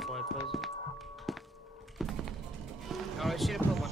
close it. Oh, I should have put my.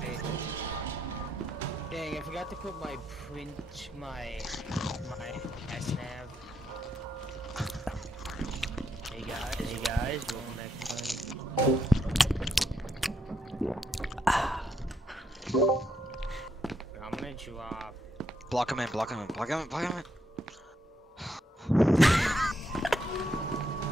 Dang, I forgot to put my print, my, my SNAV. Hey guys, hey guys, welcome back to my. I'm gonna drop. Block him in, block him in, block him in, block him in.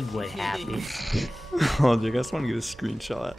See what, see happens. Oh, do you guys want to get a screenshot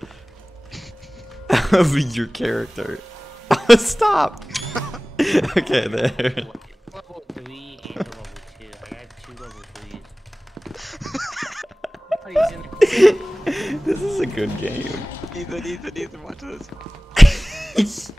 of your character? Stop. okay, there. level 3 and level 2. I have two level 3s. He's in the corner. This is a good game. Ethan, Ethan, Ethan, watch this. Is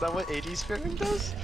that what AD spamming does?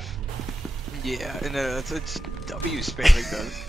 Yeah, and uh, that's what W spamming does.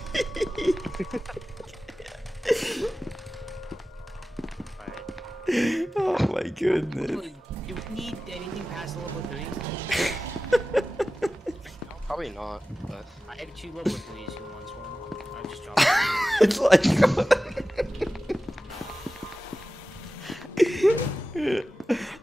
Alright. Oh my goodness. Do we need anything past level 3? Probably not, but I have two level 3s who wants one. I just dropped. It's like.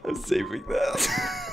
I'm saving that.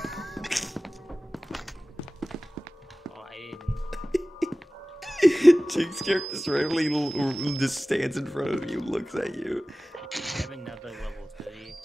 Jake's character just randomly l- l- just stands in front of you, looks at you. I have another level 3.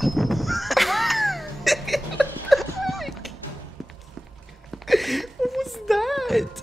What was that?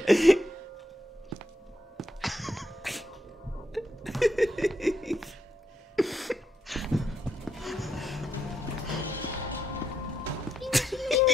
Chubiri,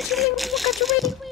chubiri, chubiri.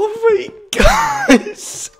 Oh my gosh.